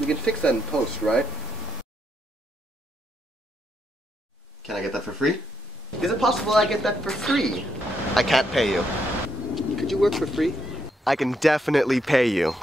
We can fix that in post, right? Can I get that for free? Is it possible I get that for free? I can't pay you. Could you work for free? I can definitely pay you.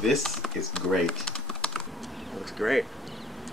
This is great. Looks great.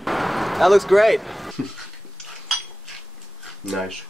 That looks great. Nice.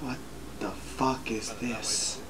What the fuck is this?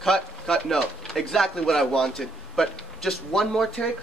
Cut, cut, no. Exactly what I wanted. But just one more take.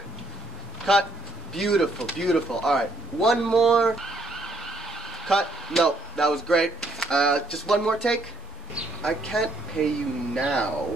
Cut. Beautiful, beautiful. All right. One more. Cut. No, that was great. Uh, just one more take. I can't pay you now,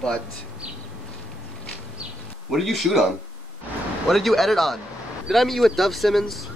but. What did you shoot on? What did you edit on? Did I meet you at Dov Simens?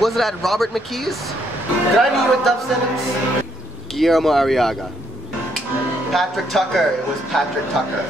Was it at Robert McKee's? Did I meet you at Dov Simens? Guillermo Arriaga. Patrick Tucker. It was Patrick Tucker.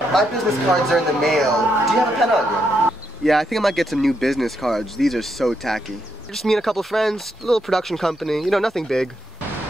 My business cards are in the mail. Do you have a pen on you? Yeah, I think I might get some new business cards. These are so tacky. Just me and a couple friends, a little production company, you know, nothing big.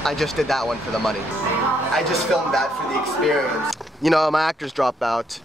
I just did that one for the money. I just filmed that for the experience. You know, my actors drop out.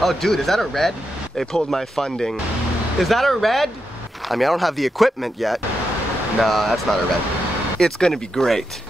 Oh, dude, is that a red? They pulled my funding. Is that a red? I mean, I don't have the equipment yet. No, that's not a red. It's gonna be great.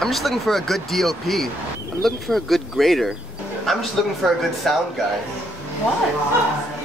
I'm just looking for a good DOP. I'm looking for a good grader. I'm just looking for a good sound guy. What?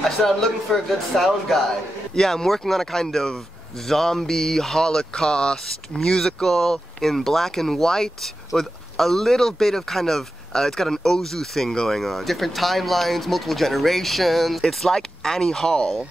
I said I'm looking for a good sound guy. Yeah, I'm working on a kind of zombie holocaust musical in black and white with a little bit of kind of uh, it's got an Ozu thing going on. Different timelines, multiple generations. It's like Annie Hall,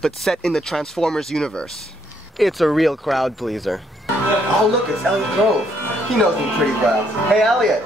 but set in the Transformers universe. It's a real crowd pleaser. Oh look, it's Elliot Grove. He knows me pretty well. Hey Elliot.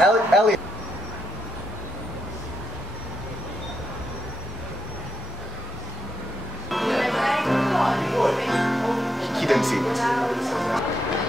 Elliot. Elliot. He didn't see.